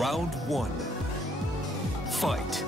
Round one. Fight.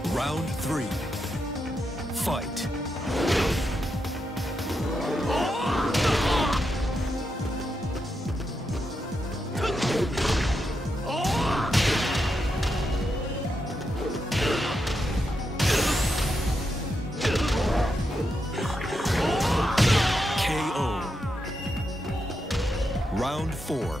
Four.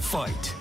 Fight.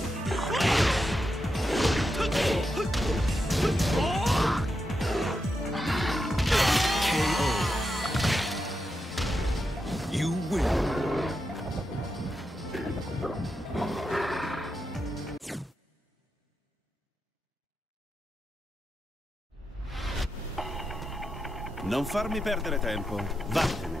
Non farmi perdere tempo. Vattene.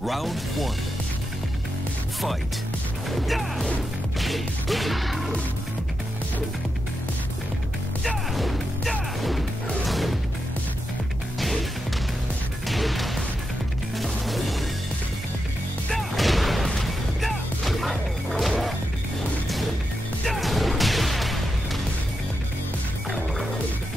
Round one. Fight.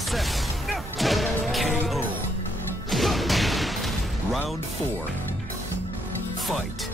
Osserva. KO. Round four. Fight.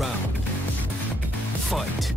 Round. Fight.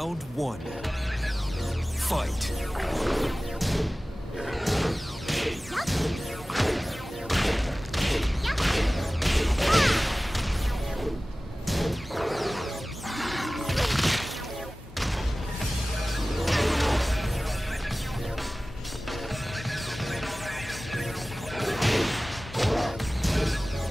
Round one.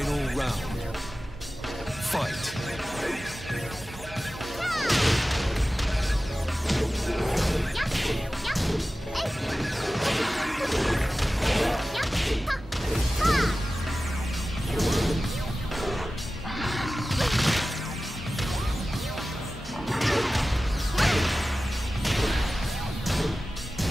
Final round. Fight.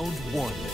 Round one.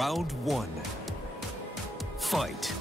Round one. Fight.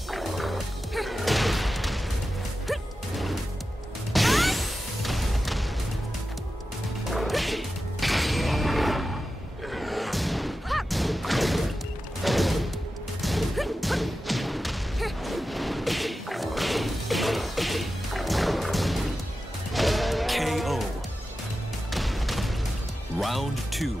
Round two.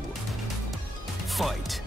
Fight.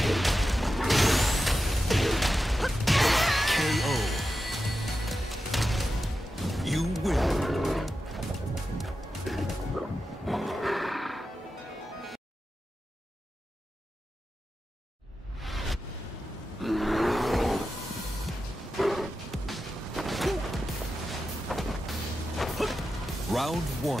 Round one.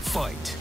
Fight.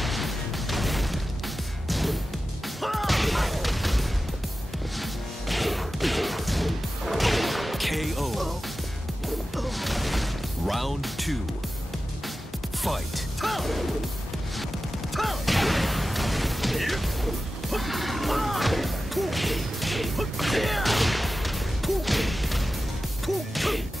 はい。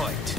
Fight.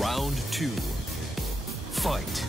Round two. Fight.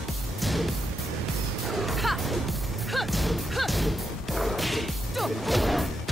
KO.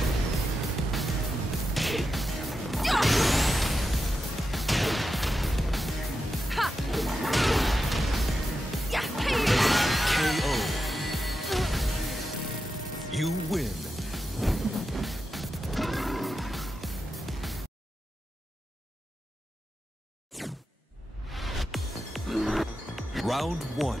Round one.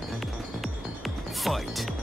Fight.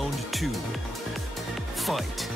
Round two. Fight.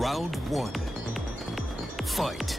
Round one. Fight.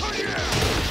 Oh, yeah!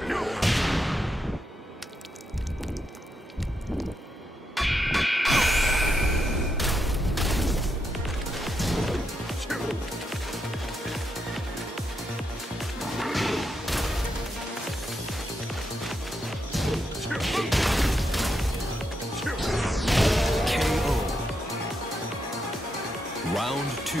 Round two.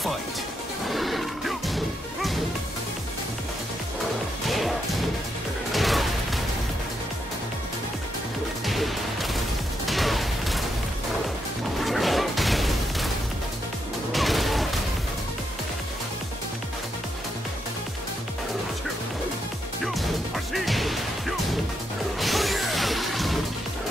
Fight.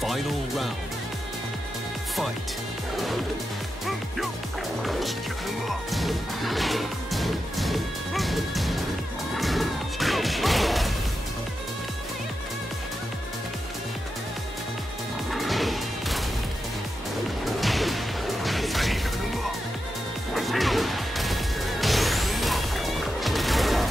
Final round. Fight.